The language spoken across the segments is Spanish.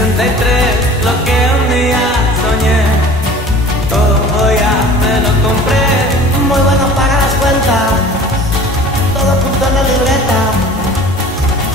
lo que un día soñé. Todo ya me lo compré. Muy bueno para las cuentas. Todo junto en la libreta.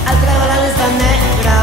Al traer la lista negra.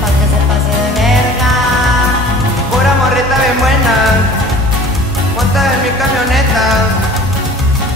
para que se pase de verga. Pura morrita bien buena. Monta en mi camioneta.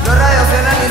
Los radios eran y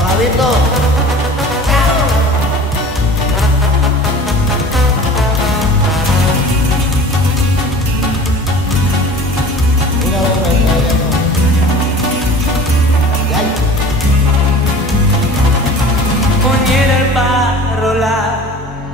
Javito.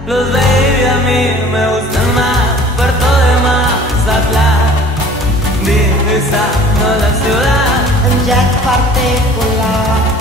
Los baby a mí me gustan más, parto de Mazatlán, divisando la ciudad. En jack particular.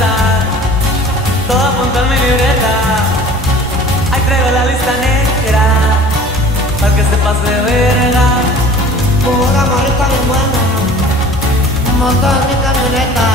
libreta, todo apunta en mi libreta. Ahí traigo la lista negra, para que sepas de verga. Pura marica de buena, un montón de camioneta.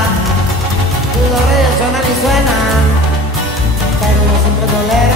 Los reyes suenan y suenan, pero yo siempre tolero.